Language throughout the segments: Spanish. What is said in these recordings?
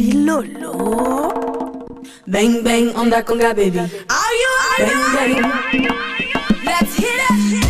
Pilolo. Bang bang on the conga baby. Are you? Bang bang. Let's hit.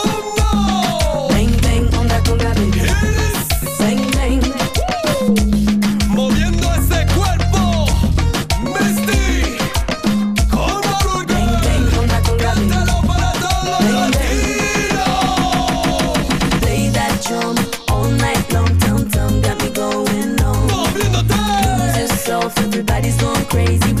Everybody's going crazy.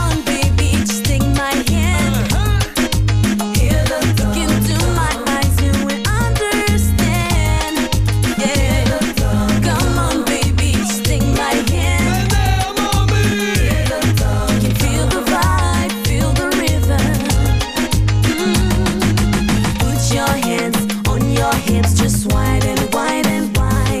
Sway and sway and sway,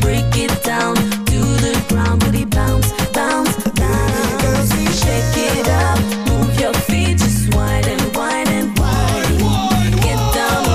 break it down to the ground, let it bounce, bounce, bounce. Shake it up, move your feet. Just wide and sway and wide. get down,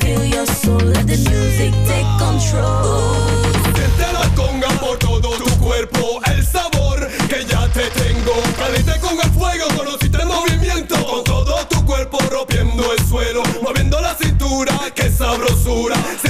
feel your soul, let the music take control. Siente la conga por todo tu cuerpo, el sabor que ya te tengo caliente con el fuego, solo si te movimiento, con todo tu cuerpo rompiendo el suelo, moviendo las locura.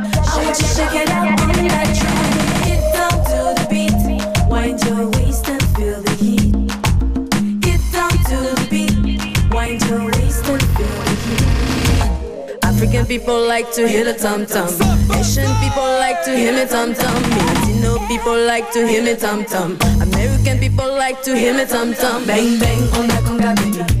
people like to hear the tom tom. Asian people like to hear me tom tom. Latino people like to hear me tom tom. American people like to hear me tom tom. Bang bang on that conga baby.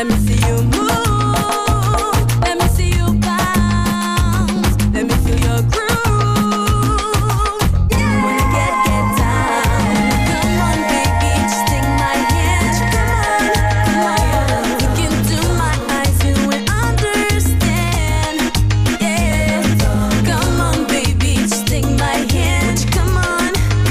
let me see you move.